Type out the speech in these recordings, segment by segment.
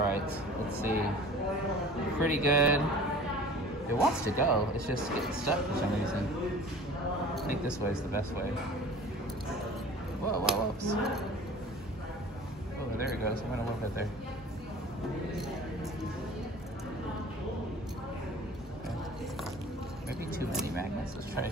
right, let's see. Pretty good. It wants to go. It's just getting stuck for some reason. I think this way is the best way. Whoa, whoa, whoops. Oh, there it goes. I'm gonna look at there. Maybe too many magnets. Let's try.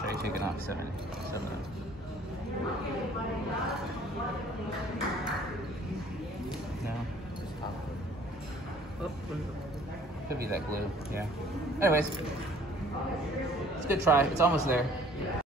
Try taking off seven. seven. No. Oh, Could be that glue, yeah. Anyways, it's a good try. It's almost there.